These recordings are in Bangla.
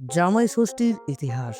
জামাই ষষ্ঠীর ইতিহাস।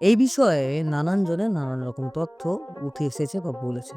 এই বিষয়ে নানান জনের নানান রকম তথ্য উঠে এসেছে বা বলেছে।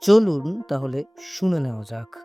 চলুন তাহলে শুনে নেওয়া যাক।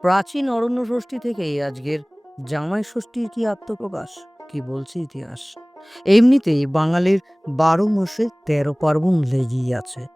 প্রাচীন অরণ্য ষষ্ঠী থেকেই আজকের জামাই ষষ্ঠীর কি আত্মপ্রকাশ, কি বলছে ইতিহাস? এমনিতেই বাঙালির বারো মাসে তেরো পার্বণ লেগেই আছে।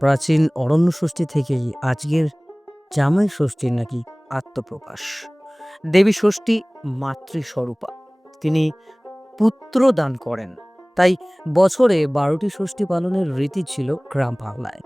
প্রাচীন অরণ্য ষষ্ঠী থেকেই আজকের জামাই ষষ্ঠীর নাকি আত্মপ্রকাশ। দেবী ষষ্ঠী মাতৃস্বরূপা। তিনি পুত্র দান করেন। তাই বছরে বারোটি ষষ্ঠী পালনের রীতি ছিল গ্রাম বাংলায়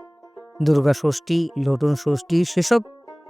দুর্গা ষষ্ঠী, লোটন ষষ্ঠী সেসব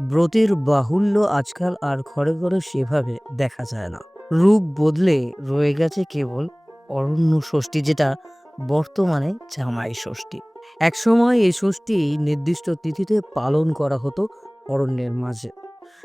ব্রতের বাহুল্য আজকাল আর ঘরে ঘরে সেভাবে দেখা যায় না। রূপ বদলে রয়ে গেছে কেবল অরণ্য ষষ্ঠী, যেটা বর্তমানে জামাই ষষ্ঠী। একসময় এই ষষ্ঠী নির্দিষ্ট তিথিতে পালন করা হতো অরণ্যের মাঝে।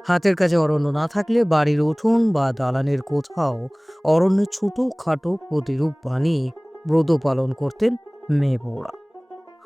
হাতের কাছে অরণ্য না থাকলে বাড়ির উঠোন বা দালানের কোথাও অরণ্যে ছোট খাটো প্রতিরূপ বানিয়ে ব্রত পালন করতেন মেয়ে বউরা।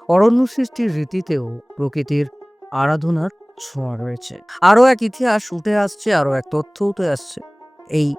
অরণ্য সৃষ্টির রীতিতেও প্রকৃতির আরাধনার ছোঁয়া রয়েছে। আরও এক ইতিহাস উঠে আসছে, আরও এক তথ্য উঠে আসছে। এই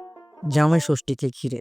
জামাই ষষ্ঠীকে ঘিরে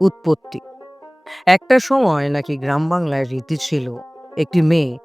উৎপত্তি। একটা সময় নাকি গ্রাম বাংলায় রীতি ছিল, একটি মেয়ে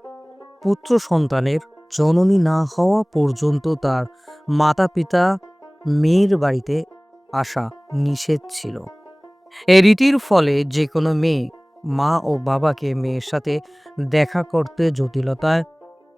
পুত্র সন্তানের জননী না হওয়া পর্যন্ত তার মাতা পিতা মেয়ের বাড়িতে আসা নিষেধ ছিল। এই রীতির ফলে যে কোনো মেয়ে মা ও বাবাকে মেয়ের সাথে দেখা করতে জটিলতায়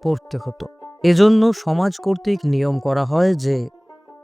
পড়তে হতো। এজন্য সমাজ কর্তৃক নিয়ম করা হয় যে,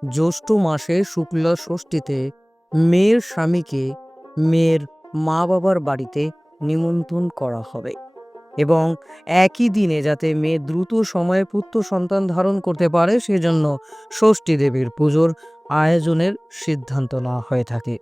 জ্যৈষ্ঠ মাসে শুক্লা ষষ্ঠীতে মেয়ের স্বামীকে মেয়ের মা বাবার বাড়িতে নিমন্ত্রণ করা হবে। এবং একই দিনে যাতে মেয়ে দ্রুত সময়ে পুত্র সন্তান ধারণ করতে পারে, সেজন্য ষষ্ঠী দেবীর পুজোর আয়োজনের সিদ্ধান্ত নেওয়া হয়ে থাকে।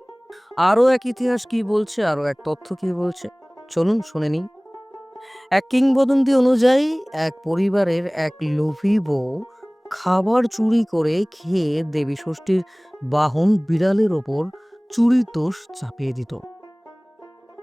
আরও এক ইতিহাস কি বলছে? আরও এক তথ্য কি বলছে? চলুন শুনে নিই। এক কিংবদন্তি অনুযায়ী, এক পরিবারের এক লোভী বউ খাবার চুরি করে খেয়ে দেবী ষষ্ঠীর বাহন বিড়ালের ওপর চুরির দোষ চাপিয়ে দিত।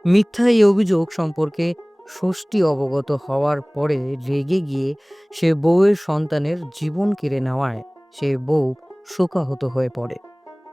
মিথ্যা এই অভিযোগ সম্পর্কে ষষ্ঠী অবগত হওয়ার পরে রেগে গিয়ে সে বউয়ের সন্তানের জীবন কেড়ে নেওয়ায় সে বউ শোকাহত হয়ে পড়ে।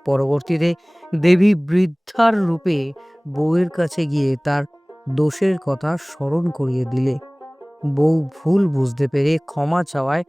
পরবর্তীতে দেবী বৃদ্ধার রূপে বউয়ের কাছে গিয়ে তার দোষের কথা স্মরণ করিয়ে দিলে। বউ ভুল বুঝতে পেরে ক্ষমা চাওয়ায়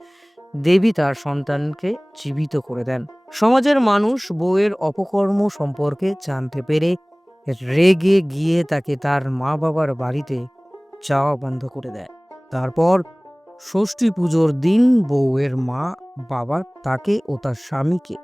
দেবী তার সন্তানকে জীবিত করে দেন। সমাজের মানুষ বউয়ের অপকর্ম সম্পর্কে জানতে পেরে রেগে গিয়ে তাকে তার মা বাবার বাড়িতে যাওয়া বন্ধ করে দেয়। তারপর ষষ্ঠী পুজোর দিন বউয়ের মা বাবা তাকে ও তার স্বামীকে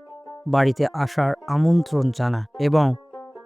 বাড়িতে আসার আমন্ত্রণ জানা এবং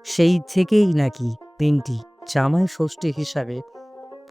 সেই থেকেই নাকি দিনটি জামাই ষষ্ঠী হিসাবে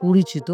পরিচিত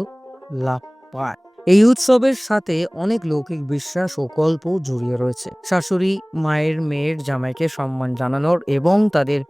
লাভ পায়। এই উৎসবের সাথে অনেক লৌকিক বিশ্বাস ও গল্প জড়িয়ে রয়েছে। শাশুড়ি, মায়ের, মেয়ের জামাইকে সম্মান জানানোর এবং তাদের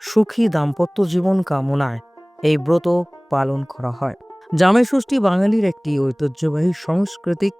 সুখী দাম্পত্য জীবন কামনায় এই ব্রত পালন করা হয়। জামাই ষষ্ঠী বাঙালির একটি ঐতিহ্যবাহী সাংস্কৃতিক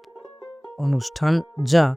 অনুষ্ঠান যা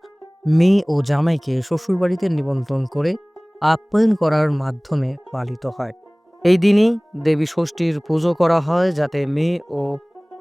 মেয়ে ও জামাইকে শ্বশুরবাড়িতে নিমন্ত্রণ করে আপ্যায়ন করার মাধ্যমে পালিত হয়। এই দিনই দেবী ষষ্ঠীর পুজো করা হয় যাতে মেয়ে ও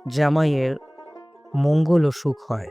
জামাইয়ের মঙ্গল ও সুখ হয়।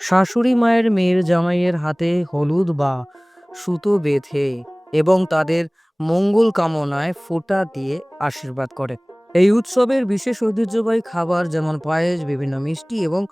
শাশুড়ি মায়ের মেয়ের জামাইয়ের হাতে হলুদ বা সুতো বেঁধে এবং তাদের মঙ্গল কামনায় ফোঁটা দিয়ে আশীর্বাদ করে। এই উৎসবের বিশেষ ঐতিহ্যবাহী খাবার যেমন পায়েস, বিভিন্ন মিষ্টি এবং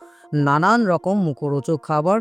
নানান রকম মুখরোচক খাবার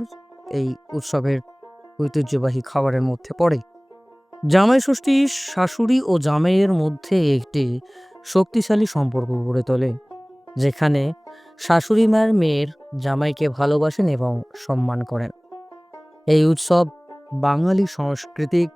এই উৎসবের ঐতিহ্যবাহী খাবারের মধ্যে পড়ে। জামাই ষষ্ঠী শাশুড়ি ও জামাইয়ের মধ্যে একটি শক্তিশালী সম্পর্ক গড়ে তোলে, যেখানে শাশুড়ি মায়ের মেয়ের জামাইকে ভালোবাসেন এবং সম্মান করেন। এই উৎসব বাঙালি সংস্কৃতির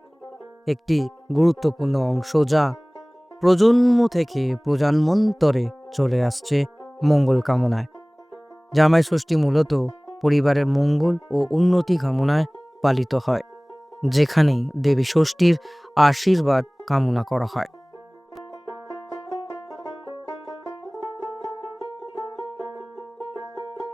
একটি গুরুত্বপূর্ণ অংশ যা প্রজন্ম থেকে প্রজন্মন্তরে চলে আসছে মঙ্গল কামনায়। জামাই ষষ্ঠী মূলত পরিবারের মঙ্গল ও উন্নতি কামনায় পালিত হয় যেখানে দেবী ষষ্ঠীর আশীর্বাদ কামনা করা হয়।